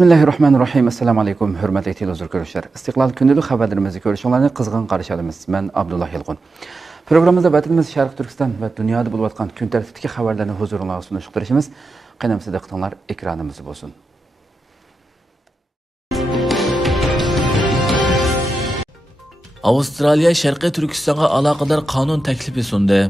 Bismillahirrahmanirrahim. Assalamu alaykum, hörmətli televizor görüşlər. İstiqlal gündəlik xəbərlərimizi görüşənlərinə qızğın qarşılayırıq. Mən Abdullah Yılğun. Proqramımızda vətənimiz Şərq Türkistan və dünyada olub atqan gün tərtibdəki xəbərlərini huzurunuza sunuşdurışımız. Qənəm sizə qıtanlar ekranımız olsun. Avstraliya Şərqi Türkistanğa əlaqədar qanun təklifi sundu.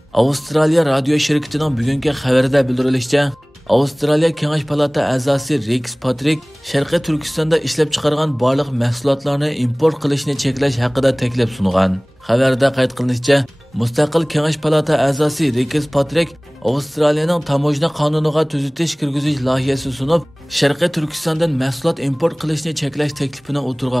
Avstraliya radio şirkətinin bugünkü xəbərdə bildirilmişcə, avstraliya kengash palata a'zosi reks patrik sharqiy turkistonda ishlab chiqargan barliq mahsulotlarni import qilishni cheklash haqida taklif sungan xabarda qayd qilinishicha mustaqil kengash palata a'zosi reks patrik avstraliyaning tamojna qonuniga tuzatish kirgizish loyihasi sunib sharqiy turkistondan mahsulot import qilishni cheklash taklifini o'tirg'a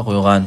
qo'ygan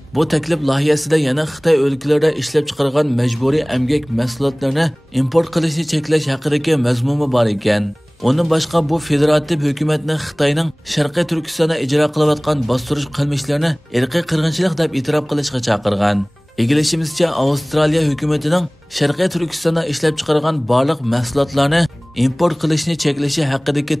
Bu taklif loyihasida yana Xitoy o'lkalarida ishlab chiqargan majburiy amgak mahsulotlarini import qilishni cheklash haqidagi mazmuni bor ekan. Undan boshqa bu federativ hukumatni Xitoyning Sharqiy Turkistonda ijro qilayotgan бастырыш qilmishlarini irqiy qirg'inchilik deb e'tirof qilishga chaqirgan. Egilishimizcha Avstraliya hukumatining Sharqiy Turkistonda ishlab chiqargan barliq mahsulotlarni import qilishni cheklashi haqidagi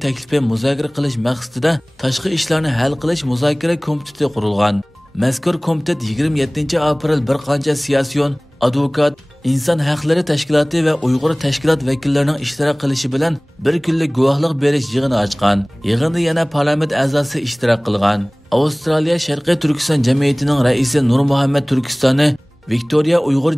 taklifni muzokara qilish maqsadida tashqi ishlarni hal qilish muzokara komiteti qurilgan. Mazkur komitet 27 aprel bir qancha siyosiyon, advokat, inson haqlari tashkiloti va Uyg'ur tashkilot vakillarining ishtirok qilishi bilan bir kunlik guvohlik berish yig'ini ochgan. Yig'inda yana parlament a'zosi ishtirok qilgan. Avstraliya Sharqiy Turkiston jamiyatining raisi Nur Muhammad Turkistoni, Viktoriya Uyg'ur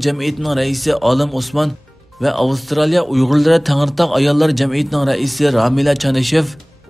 jamiyatining raisi Olim Usmon va Avstraliya Uyg'urlari Tangirtoq ayollar jamiyatining raisi Ramila Chanishev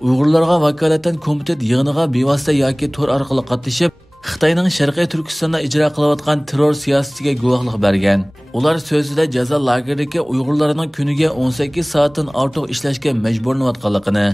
Uyg'urlarga vakolatan komitet yig'iniga bevosita yoki to'r orqali qatnashib Xitoyning Sharqiy Turkistonda ijro qilayotgan terror siyosatiga guvohlik bergan. Ular so'zida jazo lageridagi Uyg'urlarning kuniga 18 soatdan ortiq ishlashga majburlanayotganligini,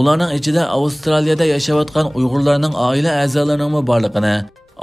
ularning ichida Avstraliyada yashayotgan Uyg'urlarning oila a'zolarining borligini,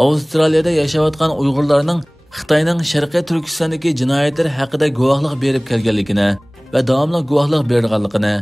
Avstraliyada yashayotgan Uyg'urlarning Xitoyning Sharqiy Turkistondagi jinoyatlar haqida guvohlik berib kelganligini va davomli guvohlik berganligini,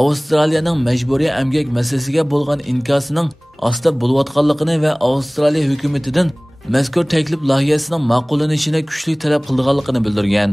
Avstraliyaning majburiy emgak masalasiga bo'lgan inkosining osta bo'layotganligini va Avstraliya hukumatidan mazkur taklif loyihasining ma'qullanishini kuchli talab qilganligini bildirgan.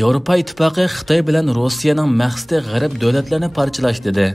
Yevropa ittifoqi Xitoy bilan Rossiyaning maqsadi g'arb davlatlarini parchalash dedi.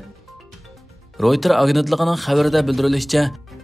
Reuters agentligining xabarida bildirilishicha,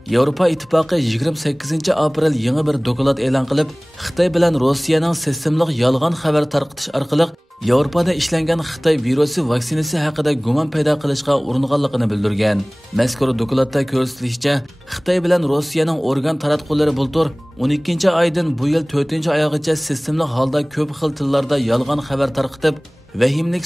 Yevropa ittifoqi 28 aprel yangi bir dokulat e'lon qilib, Xitoy bilan Rossiyaning sistemlik yolg'on xabar tarqatish orqali Yevropada ishlangan Xitoy virusi vaksinasi haqida gumon paydo qilishga uringanligini bildirgan. Mazkur dokladda ko'rsatilishicha, Xitoy bilan Rossiyaning organ taratqullari bultur 12-oydan bu yil 4-oygacha sistemli holda ko'p xil tillarda yolg'on xabar tarqatib, vəhimlik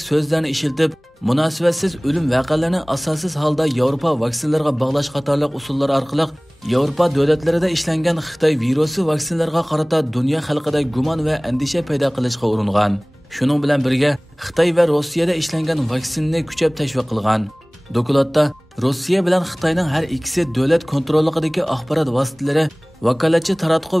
sözlərini işildib, münasibətsiz ölüm vəqələrini asassız halda Avropa vaksinlərə bağlaş qatarlıq usullar arqılıq Avropa dövlətlərində işlənən Xitay virusu vaksinlərə qarata dünya xalqida guman və əndişə payda qilishga uringan. Şuning bilan birga Xitoy va Rossiyada ishlangan vaksinani kuchab tashviq qilgan. Dokladda Rossiya bilan Xitoyning har ikkisi davlat kontrolligidagi axborot vositalari, vakolatchi taratqu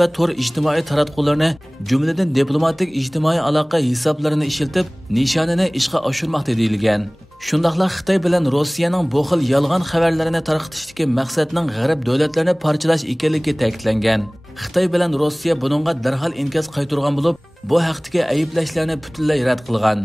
va to'r ijtimoiy taratqularni, jumladan diplomatik ijtimoiy aloqa hisoblarini ishiltib, nishonini ishga oshirmoqda deyilgan. shundoqla Xitoy bilan Rossiyaning bu xil yolg'on xabarlarini tarqatishdagi maqsadning g'arb davlatlarini parchalash ekanligi ta'kidlangan. Xitoy bilan Rossiya buningga darhol inkos qaytargan bo'lib, bu haqdagi ayblashlarni butunlay rad qilgan.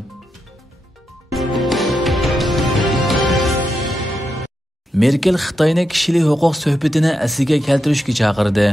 Merkel Xitoyni kishilik huquq suhbatini asliga keltirishga chaqirdi.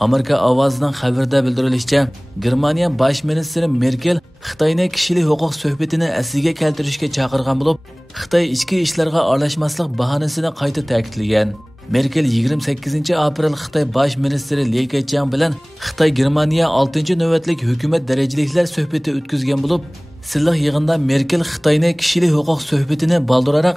Amerika ovozining xabarida bildirilishicha, Germaniya bosh ministri Merkel Xitoyni kishilik huquq suhbatini asliga keltirishga chaqirgan bo'lib, Xitoy ichki ishlarga aralashmaslik bahonasini qayta ta'kidlagan. Merkel 28 aprel Xitoy bosh ministri Li Keqiang bilan Xitoy Germaniya 6-navbatlik hukumat darajaliklar suhbati o'tkazgan bo'lib, silliq yig'inda Merkel Xitoyni kishilik huquq suhbatini baldurroq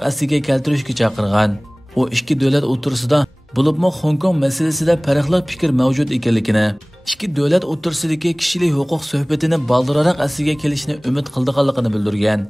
asliga keltirishga chaqirgan. U ikki davlat o'tirisida bo'libmi Hong Kong masalasida farqli fikr mavjud ekanligini, ikki davlat o'tirisidagi kishilik huquq suhbatini baldurroq asliga kelishni umid qildiganligini bildirgan.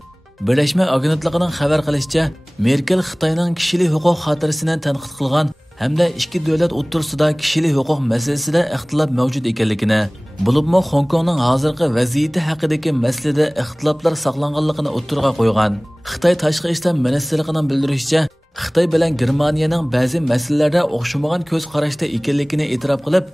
Birlashma agentligining xabar qilishicha, Merkel Xitoyning kishilik huquq xotirasini tanqid qilgan hamda ikki davlat o'rtasida kishilik huquq masalasida ixtilof mavjud ekanligini, bo'libmi Hong Kongning hozirgi vaziyati haqidagi masalada ixtiloflar saqlanganligini o'ttirg'a qo'ygan. Xitoy tashqi ishlar ministrligining bildirishicha, Xitoy bilan Germaniyaning ba'zi masalalarda o'xshamagan ko'z qarashda ekanligini e'tirof qilib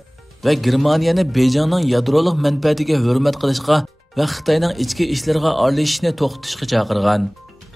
va Germaniyani Bejingning yadroliq manfaatiga hurmat qilishga va Xitoyning ichki ishlariga aralashishni to'xtatishga chaqirgan.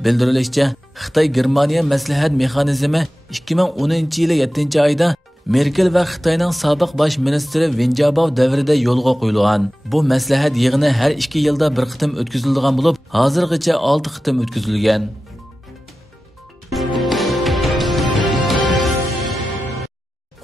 Bildirilishicha xitoy germaniya maslahat mexanizmi 2010 yili 7 oyda merkel va xitoyning sobiq bosh ministri vinjabov davrida yo'lga qo'yilgan bu maslahat yig'ini har ikki yilda bir qitim o'tkazilgan bo'lib hozirgacha olti qitim o'tkazilgan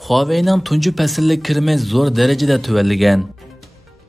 Huawei'ning tunji fasllik kirimi zo'r darajada tuvalligan.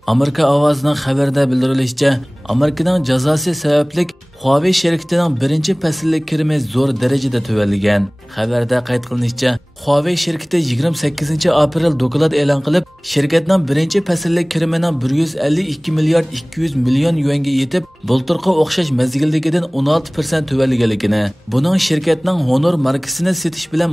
Amerika ovozining xabarida bildirilishicha, Amerikaning jazosi sababli Huawei sherikatining birinchi fasllik kirimi zo'r darajada tuvalligan. Xabarda qayd qilinishicha, Huawei shirkati 28 aprel doklad e'lon qilib, shirkatning birinchi fasllik kirimining 152 milliard 200 million yuanga yetib, bulturqa o'xshash mazgildagidan 16% tuvalliganligini, buning shirkatning Honor markasini setish bilan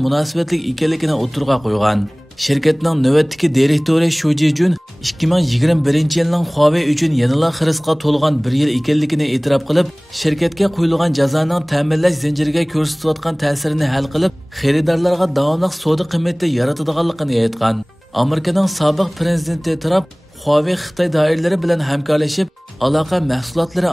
munosabatli ekanligini o'tirg'a qo'ygan. Şirketning navbatdagi direktori Shu Jijun 2021 yilning Huawei uchun yanada xirisqa to'lgan bir yil ekanligini e'tirof qilib, shirkatga qo'yilgan jazoning ta'minlash zanjiriga ko'rsatayotgan ta'sirini hal qilib, xaridorlarga davomli savdo qiymati yaratadiganligini aytgan. Amerikaning sobiq prezidenti Trump Huawei Xitoy doiralari bilan hamkorlashib, aloqa mahsulotlari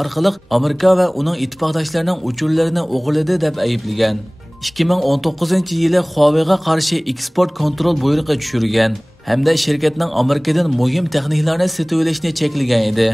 orqali Amerika va uning ittifoqdoshlarining uchurlarini o'g'irladi deb ayblagan. 2019 yili Huawei'ga qarshi eksport kontrol buyrug'i tushirgan hamda shirkatning Amerikadan muhim texnikalarni sotib olishni cheklagan edi.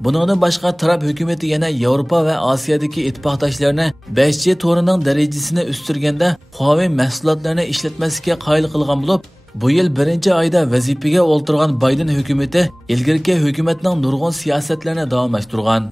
Buningdan boshqa Trump hukumati yana Yevropa va Osiyodagi ittifoqdoshlarini 5G to'rining darajasini o'stirganda Huawei mahsulotlarini ishlatmaslikka qoyil qilgan bo'lib, bu yil birinchi oyda vazifaga o'ltirgan Bayden hukumati ilgirki hukumatning nurg'un siyosatlarini davomlashtirgan.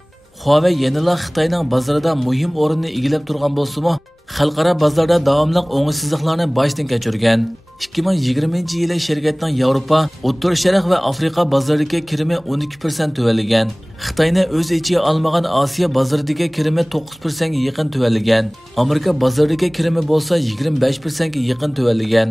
Huawei yanada Xitoyning bozorida muhim o'rinni egallab turgan bo'lsa-mu, xalqaro bozorda davomli o'ngsizliklarni boshdan kechirgan. 2020 yili shirkatning Yevropa, O'rta Sharq va Afrika bozoriga kirimi 12% tuvalgan. Xitoyni o'z ichiga olmagan Osiyo bozoridagi kirimi 9% ga yaqin tuvalgan. Amerika bozoriga kirimi bo'lsa 25% ga yaqin tuvalgan.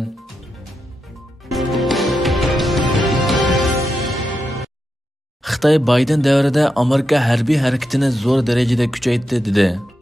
Xitoy Bayden davrida Amerika harbiy harakatini zo'r darajada kuchaytirdi dedi.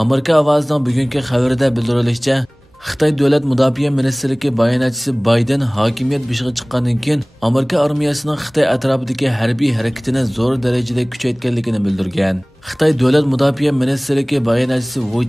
Amerika ovozining bugungi xabarida bildirilishicha, Xitoy davlat mudofaa ministrligi bayonotchisi Bayden hokimiyat bishig'i chiqqandan keyin Amerika armiyasining Xitoy atrofidagi harbiy harakatini zo'r darajada kuchaytirganligini bildirgan. Xitoy davlat mudofaa ministrligi bayonotchisi Wu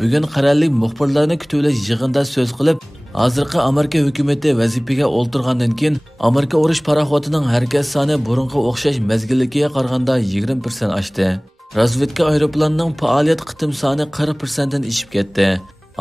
bugun qarorlik muxbirlarni kutuvlash yig'inida so'z qilib, hozirgi Amerika hukumati vazifaga o'ltirgandan keyin Amerika urush paroxotining harakat soni burunga o'xshash mazgilligiga qaraganda 20% oshdi. Razvedka aeroplanining faoliyat qitim soni 40% dan ishib ketdi.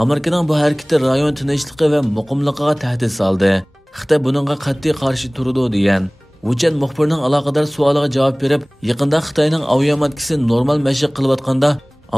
Amerikaning bu harakati rayon tinchligi va muqimligiga tahdid soldi. Xitoy buningga qat'iy qarshi turdi degan. Vuchan muxbirning aloqador savoliga javob berib, yaqinda Xitoyning aviamatkasi normal mashq qilayotganda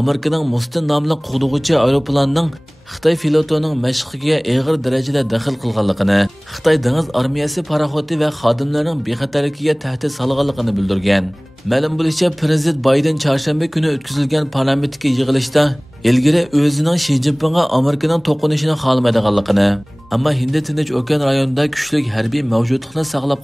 Amerikaning Mustin nomli qudug'uchi aeroplanining Xitoy pilotining mashqiga og'ir darajada daxl qilganligini, Xitoy dengiz armiyasi paraxoti va xodimlarining bexatarligiga tahdid solganligini bildirgan. Ma'lum bo'lishicha, prezident Bayden chorshanba kuni o'tkazilgan parlamentdagi yig'ilishda ilgari o'zining Shi Jinpingga Amerikaning to'qinishini xohlamaydiganligini, ammo Hind Tinch okean rayonida kuchli harbiy mavjudlikni saqlab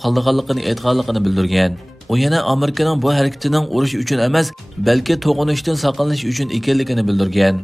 qolganligini aytganligini bildirgan. U yana Amerikaning bu harakatining urush uchun emas, balki to'qinishdan saqlanish uchun ekanligini bildirgan.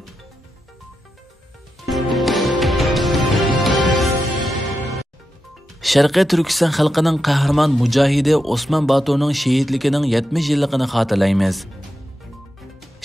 Sharqiy Turkiston xalqining qahramon mujohidi Osman Baturning shehidligining 70 yilligini xotirlaymiz.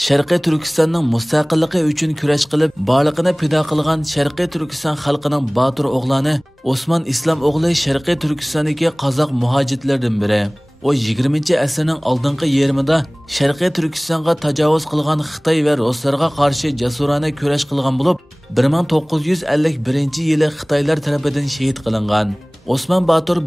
Sharqiy Turkistonning mustaqilligi uchun kurash qilib, borliqini pido qilgan Sharqiy Turkiston xalqining botir o'g'lani Osman Islom o'g'li Sharqiy Turkistondagi qozoq muhojirlardan biri. u 20-asrning oldingi yarmida Sharqiy Turkistonga tajovuz qilgan Xitoy va Ruslarga qarshi jasurona kurash qilgan bo'lib, 1951 yili Xitoylar tomonidan shahid qilingan. Osman Batur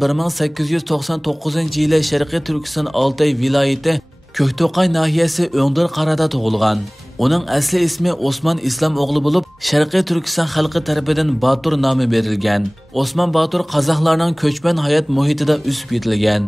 1899 yili Sharqiy Turkiston Altay viloyati Ko'kto'qay nahiyasi O'ngdir qarada tug'ilgan. Uning asli ismi Osman Islom o'g'li bo'lib, Sharqiy Turkiston xalqi tomonidan Batur nomi berilgan. Osman Batur qozoqlarning ko'chman hayot muhitida o'sib yetilgan.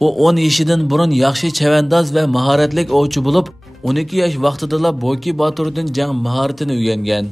U 10 yoshidan burun yaxshi chavandoz va mahoratli ovchi bo'lib, 12 yosh vaqtida Boki Baturdan jang mahoratini o'rgangan.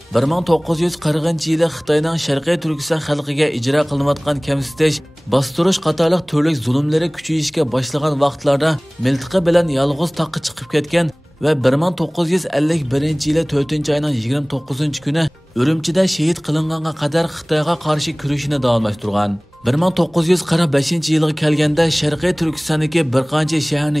1940 yili Xitoyning Sharqiy Turkiston xalqiga ijro qilinayotgan kamsitish, bostirish qatorliq turli zulmlari kuchayishga boshlagan vaqtlarda miltiqi bilan yolg'iz taqqa chiqib ketgan va 1951 yili 4-oyning 29 kuni Urumchida shahid qilinganga qadar Xitoyga qarshi kurashini davomlashtirgan. 1945 yilga kelganda Sharqiy Turkistondagi bir qancha shaharni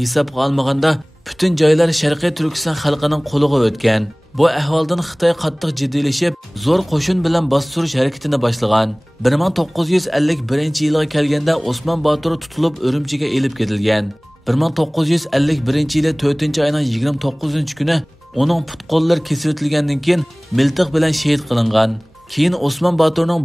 hisobga olmaganda butun joylar Sharqiy Turkiston xalqining qo'liga o'tgan. Bu ahvoldan xitoy qattiq jiddiylashib zo'r qo'shin bilan bostirish harakatini boshlagan. 1951 yilga kelganda osmon botur tutilib urumchiga elib ketilgan. 1951 yili 4 oyning 29 kuni uning putqollar kesib o'tilgandan keyin miltiq bilan shahid qilingan. Keyin osmon boturning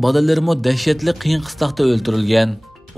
bolalarimi dahshatli qiyin qistoqda o'ldirilgan.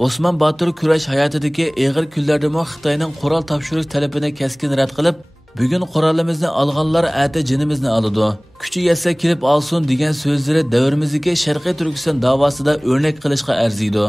Osmon botur kurash hayotidagi og'ir kunlardami xitoyning qurol topshirish talabini keskin rad qilib bugun qurolimizni olganlar ati jinimizni oladi kuchi yetsa kelib olsin degan so'zlari davrimizdagi sharqiy turkiston davosida o'rnak qilishga arziydi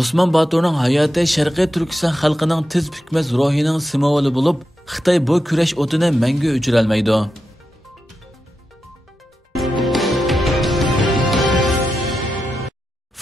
osmon Baturning hayoti sharqiy turkiston xalqining tiz bukmas ruhining simvoli bo'lib xitoy bu kurash o'tini mangu o'chirolmaydi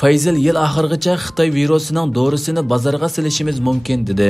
Fayzil yil oxirigacha Xitoy virusining dorisini bozorga silishimiz mumkin dedi.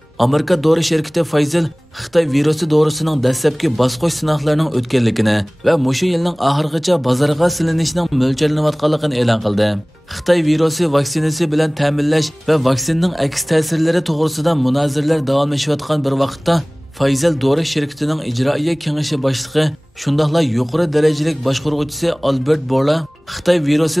Amerika dori shirkati Fayzil Xitoy virusi dorisining dastlabki bosqich sinoqlarining o'tganligini va mushu yilning oxirigacha bozorga silinishining mo'ljallanayotganligini e'lon qildi. Xitoy virusi vaksinasi bilan ta'minlash va vaksinaning aks ta'sirlari to'g'risida munozaralar davomlashayotgan bir vaqtda Fayzal Dori shirkatining ijroiya kengashi boshlig'i shundoqla yuqori darajalik boshqaruvchisi Albert Borla Xitoy virusi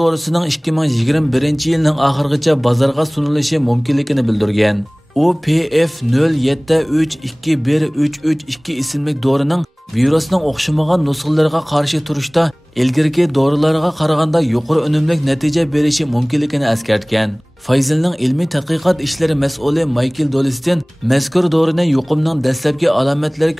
dorisining 2021 yilning oxirigacha bozorga sunilishi mumkinligini bildirgan. U PF07321332 ismli dorining virusning o'xshamagan nusxalariga qarshi turishda ilgirgi dorilarga qaraganda yuqori unumli natija berishi mumkinligini eskartgan. Fayzilning ilmiy tadqiqot ishlari mas'uli Michael Dolistin mazkur dorining yuqumning dastlabki alomatlari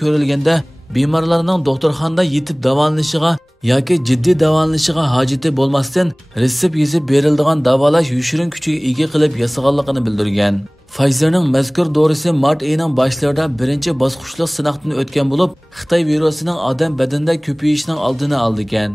ko'rilganda bemorlarning doktorxonada yetib davolanishiga yoki jiddiy davolanishiga hojati bo'lmasdan retsept yezib beriladigan davolash yoshirin kuchiga ega qilib yasaganligini bildirgan. Pfizerning mazkur dorisi mart oyining boshlarida birinchi bosqichli sinovdan o'tgan bo'lib, Xitoy virusining odam badanida ko'payishining oldini oldi ekan.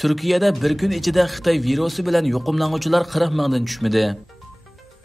Turkiyada bir kun ichida Xitoy virusi bilan yuqumlanuvchilar 40 mingdan tushmadi.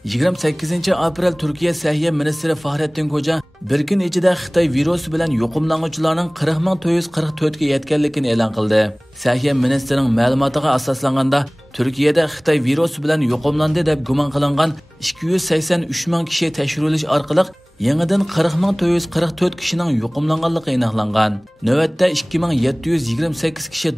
28 aprel Turkiya Səhiyyə ministri Fahrettin Koca bir kun ichida Xitoy virusi bilan yuqumlanuvchilarning 40444 ga yetganligini e'lon qildi. Səhiyyə ministrining ma'lumotiga asoslanganda Turkiyada Xitoy virusi bilan yuqumlandi deb gumon qilingan 283 ming kishi tekshirilish orqali yangidan 40444 kishining yuqumlanganligi aniqlangan. Navbatda 2728 kishi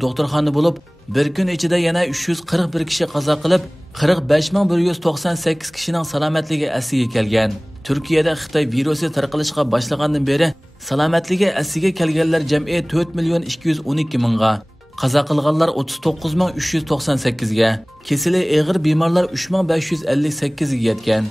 doktorxonada bo'lib, bir kun ichida yana 341 kishi qazo qilib, 45198 kishining salomatligi asiga kelgan. Turkiyada Xitoy virusi tarqalishga boshlagandan beri salomatligi asiga kelganlar jami 4 million 212 mingga, qazo qilganlar 39 ming 398 ga, kesili og'ir bemorlar 3558 ga yetgan.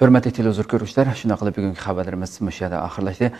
Hurmatli televizor ko'ruvchilar shunday qilib bugungi xabarlarimiz mush yerda oxirlashdi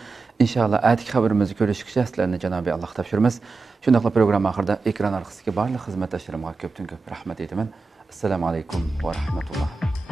inshaalloh atigi xabarimizni ko'rishguncha sizlarni janobiy alloh topshiramiz shunday qilib programma oxirida ekran orqasidagi barliq xizmatdoshlarimga ko'pdan ko'p rahmat aytaman assalomu alaykum va rahmatulloh